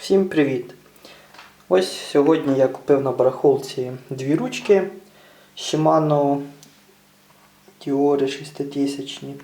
Всім привіт! Ось сьогодні я купив на барахолці дві ручки Shimano Diore 6000.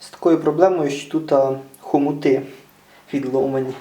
З такою проблемою, що тут хомути відломані.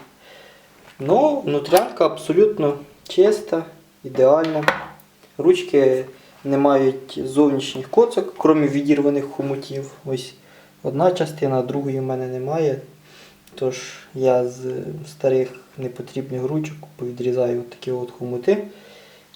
Ну, внутрянка абсолютно чиста, ідеальна. Ручки не мають зовнішніх коцок, крім відірваних хомутів. Ось одна частина, другої в мене немає. Тож я з старих непотрібних ручок повідрізаю такі от хомути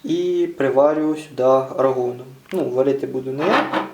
і приварю сюди аргоном. Ну, варити буду не я,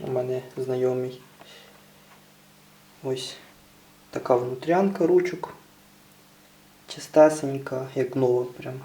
у мене знайомий. Ось така внутрянка ручок. Чистесенька, як нова прямо.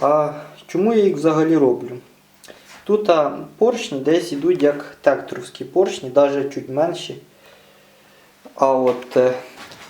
А чому я їх взагалі роблю? Тут а, поршні десь йдуть як текторовські поршні, навіть чуть менші. А от е,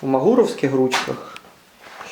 в магуровських ручках,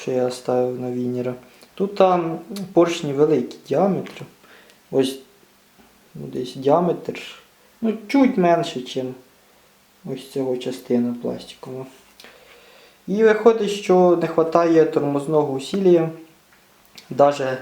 що я ставив на вінера, тут там поршні великі діаметр. Ось ну, десь діаметр. Ну, чуть менше, ніж ось цього частина пластикова. І виходить, що не вистачає тормозного усілля. Навіть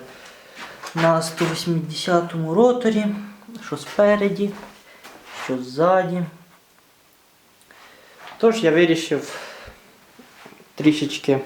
на 180 му роторі, що спереді, що ззаді. Тож я вирішив трішечки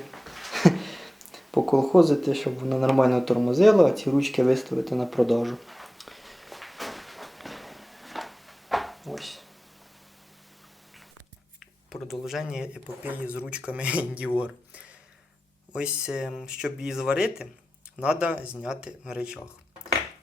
поколхозити, щоб воно нормально тормозило, а ці ручки виставити на продажу. Ось. Продовження епопеї з ручками Dior. Ось, ем, щоб її зварити, треба зняти речах.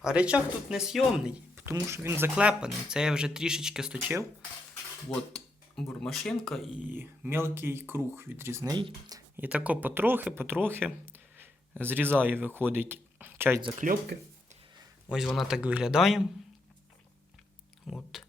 А речах тут не сйомний, тому що він заклепаний. Це я вже трішечки сточив. От бурмашинка і мелкий круг відрізний. І тако потрохи, потрохи зрізаю, виходить часть закльопки. Ось вона так виглядає. От.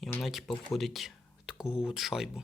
І вона, типу, входить в таку от шайбу.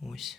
Ось.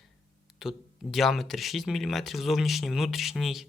Тут діаметр 6 мм, зовнішній, внутрішній.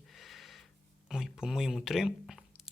Ой, по-моєму, 3.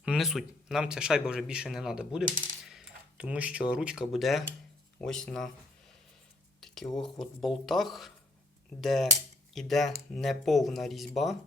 Ну, не суть. Нам ця шайба вже більше не треба буде, тому що ручка буде ось на таких от болтах, де йде неповна різьба,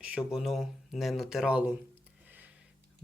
щоб воно не натирало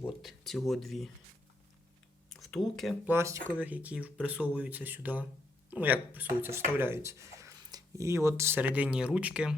от цього дві втулки пластикових, які присовуються сюди. Ну, як присовуються, вставляються. І от всередині ручки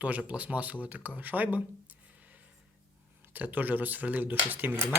теж пластмасова така шайба. Це теж розсверлив до 6 мм.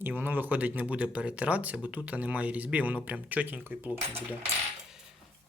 І воно виходить, не буде перетиратися, бо тут немає різьби, воно прям чотенько і плотно буде.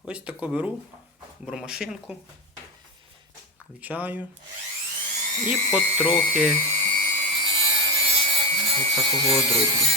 Ось таку беру бормашинку, включаю і потрохи ось такого дроблю.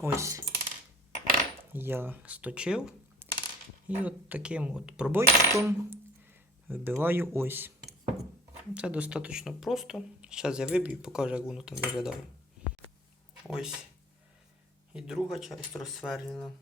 Ось я сточив. І от таким от пробойчиком вибиваю ось. Це достатньо просто. Зараз я виб'ю і покажу, як воно там виглядає. Ось. І друга частина розсверлена.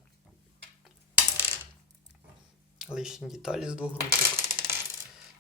Лишні деталі з двох ручок.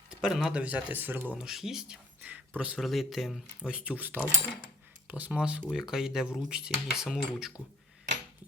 Тепер треба взяти сверло на 6, просверлити ось цю вставку пластмасову, яка йде в ручці, і саму ручку.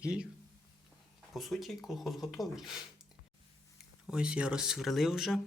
І, по суті, колхоз готовий. Ось я розсверлив вже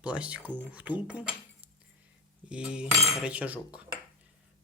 пластикову втулку і речажок.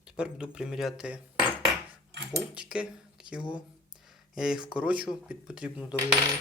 Тепер буду приміряти болтики. Його. Я їх вкорочу під потрібну довжину.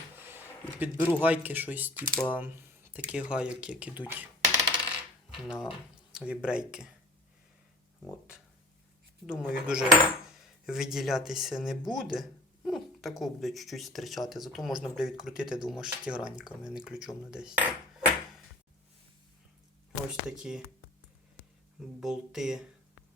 І підберу гайки щось, типа таких гайок, як ідуть на вібрейки. От. Думаю, дуже виділятися не буде. Такого буде чуть-чуть стричати, зато можна буде відкрутити двома шестигранниками, а не ключом на 10. Ось такі болти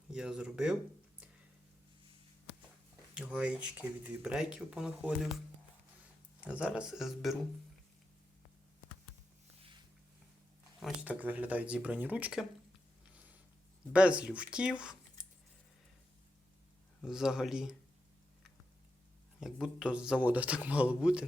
я зробив. Гаєчки від вібрейків понаходив. А зараз зберу. Ось так виглядають зібрані ручки. Без люфтів. Взагалі. Як будто з заводу так мало бути.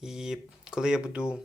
І коли я буду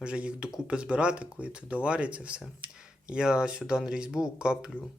вже їх докупи збирати, коли це довариться все, я сюди на різьбу каплю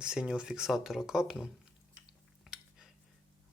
синього фіксатора капну.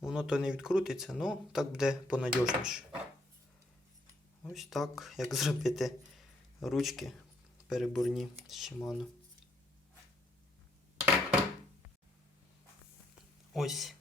Воно то не відкрутиться, але так буде понадіжніше. Ось так, як зробити ручки переборні з Shimano. Ось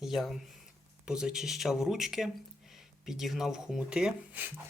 я позачищав ручки, підігнав хомути.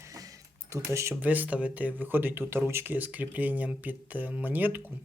Тут, щоб виставити, виходить тут ручки з кріпленням під е, монетку.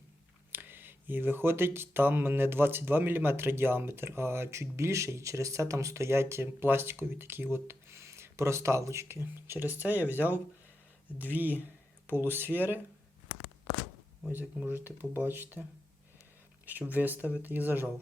І виходить там не 22 мм діаметр, а чуть більше. І через це там стоять пластикові такі от проставочки. Через це я взяв дві полусфери. Ось як можете побачити, щоб виставити і зажав.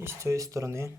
І з цієї сторони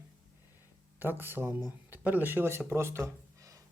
так само. Тепер лишилося просто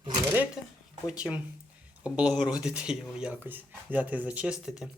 зварити, потім облагородити його якось, взяти і зачистити.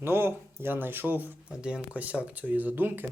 Ну, я знайшов один косяк цієї задумки.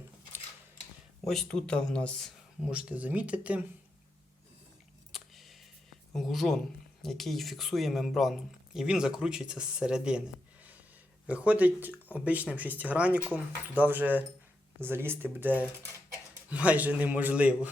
Ось тут у нас можете замітити гужон, який фіксує мембрану. І він закручується з середини. Виходить обичним шестигранником, туди вже залізти буде майже неможливо.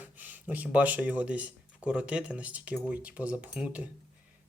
Ну хіба що його десь вкоротити, настільки його і типу, запхнути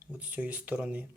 от з цієї сторони.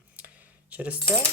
Через це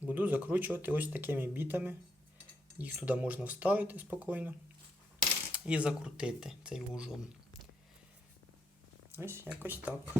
буду закручувати ось такими бітами. Їх туди можна вставити спокійно і закрутити цей гужон. Ось якось так.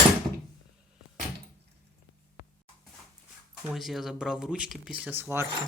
Ось я забрав ручки після сварки.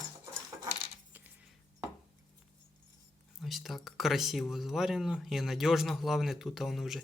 Ось так красиво зварено і надіжно, головне, тут воно вже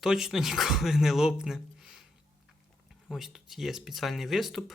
точно ніколи не лопне. Ось тут є спеціальний виступ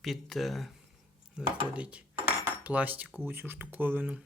під е, виходить пластикову цю штуковину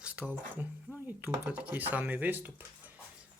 вставку. Ну і тут такий самий виступ.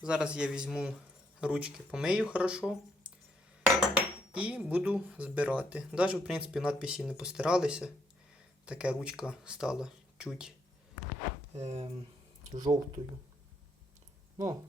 Зараз я візьму ручки, помию хорошо і буду збирати. Навіть, в принципі, надписі не постиралися. Така ручка стала чуть е, жовтою. Ну,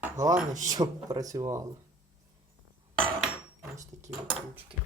головне, щоб працювало. Ось такі от ручки.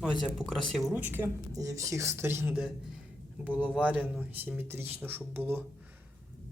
Ось я покрасив ручки зі всіх сторін, де було варено симетрично, щоб було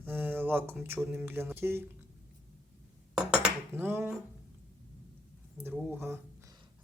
е, лаком чорним для ногтей. Одна, друга.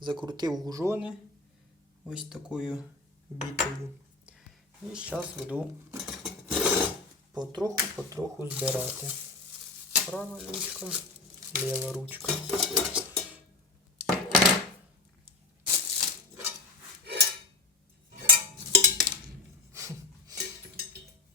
Закрутив гужони ось такою бітою. І зараз буду потроху-потроху збирати. Права ручка, ліва ручка.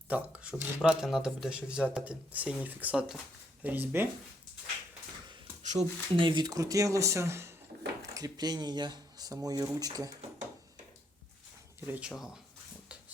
Так, щоб зібрати, треба буде ще взяти синій фіксатор різьби, щоб не відкрутилося кріплення самої ручки речага.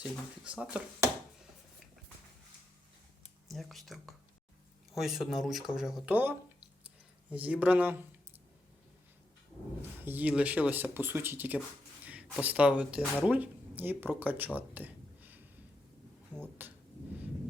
От, фіксатор. Якось так. Ось одна ручка вже готова, зібрана. Її лишилося, по суті, тільки поставити на руль і прокачати. От.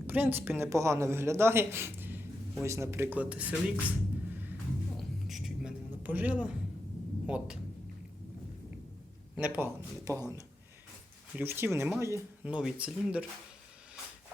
В принципі, непогано виглядає. Ось, наприклад, SLX. Чуть-чуть мене вона пожила. От. Непогано, непогано. Люфтів немає, новий циліндр.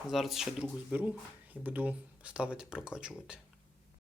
Зараз ще другу зберу і буду ставити прокачувати.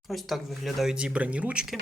Ось так виглядають зібрані ручки.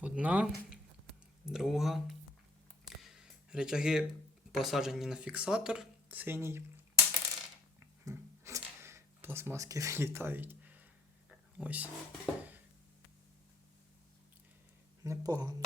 Одна, друга. Речаги посаджені на фіксатор синій. Пластмаски вилітають. Ось. Непогано.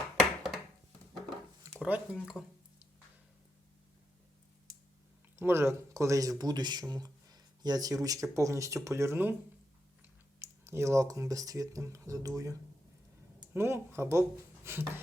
Акуратненько. Може, колись в будущому я ці ручки повністю полірну і лаком безцвітним задую. Ну, або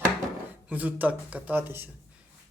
буду так кататися.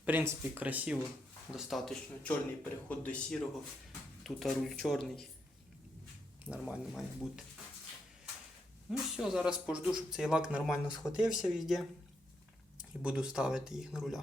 В принципі, красиво, достатньо. Чорний переход до сірого. Тут руль чорний. Нормально має бути. Ну все, зараз пожду, щоб цей лак нормально схватився везде. І буду ставити їх на руля.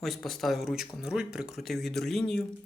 Ось поставив ручку на руль, прикрутив гідролінію.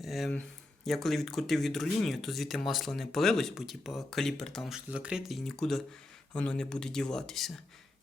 Ем, я коли відкрутив гідролінію, то звідти масло не полилось, бо типу, каліпер там що закритий і нікуди воно не буде діватися.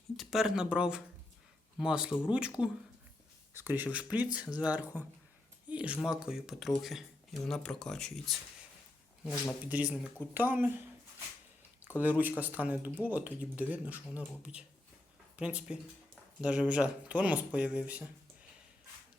І тепер набрав масло в ручку, скоріше в шприц зверху, і жмакаю потрохи і вона прокачується. Можна під різними кутами. Коли ручка стане дубова, тоді буде видно, що вона робить. В принципі, навіть вже тормоз з'явився.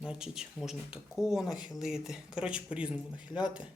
Значить, можна такого нахилити. Коротше, по-різному нахиляти.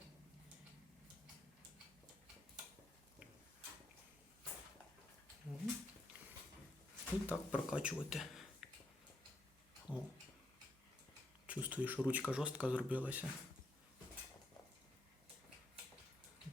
І так прокачувати. О. Чувствую, що ручка жорстка зробилася.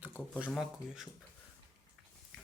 Тако пожмакую, щоб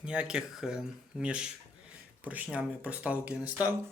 ніяких е, між поршнями проставок я не ставив,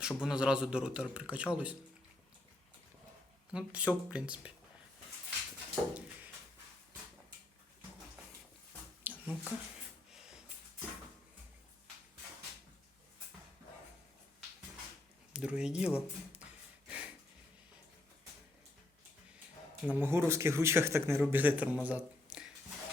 щоб воно зразу до ротора прикачалось. Ну, все, в принципі. Ну-ка. Друге діло. На магуровських ручках так не робили тормоза.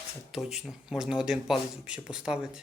Це точно. Можна один палець взагалі поставити.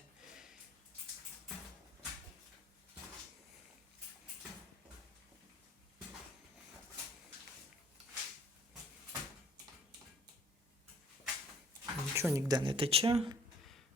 Нічого ніде не тече.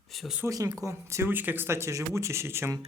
Все сухенько. Ці ручки, кстати, живучіші, ніж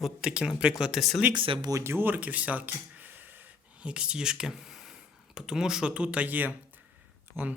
от такі, наприклад, SLX або Діорки всякі, XT-шки. Тому що тут є он,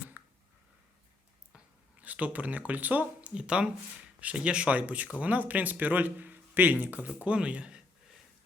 стопорне кольцо, і там ще є шайбочка. Вона, в принципі, роль пильника виконує.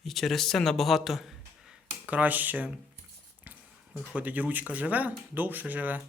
І через це набагато краще виходить, ручка живе, довше живе.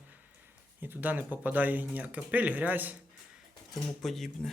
І туди не попадає ніяка пиль, грязь і тому подібне.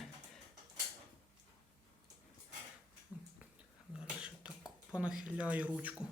Зараз ще так понахиляю ручку.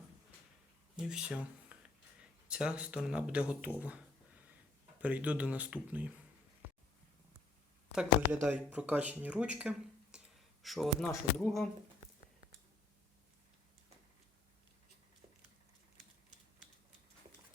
І все. Ця сторона буде готова. Перейду до наступної. Так виглядають прокачані ручки. Що одна, що друга.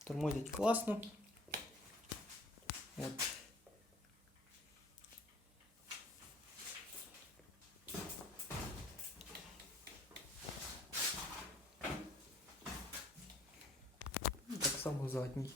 Тормозять класно. От. Так само задній.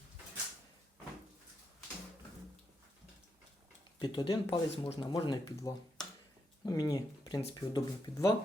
Під один палець можна, а можна і під два. Ну, мені, в принципі, удобно під два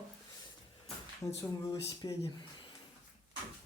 на цьому велосипеді.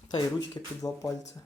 Та й ручки під два пальця.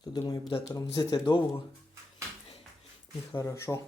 То думаю, буде тормозити довго. І хорошо.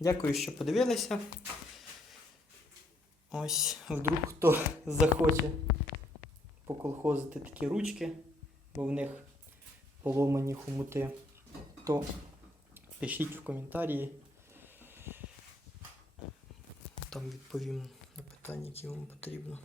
Дякую, що подивилися. Ось, вдруг хто захоче поколхозити такі ручки, бо в них поломані хомути, то пишіть в коментарі. Там відповім на питання, які вам потрібно.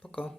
Пока.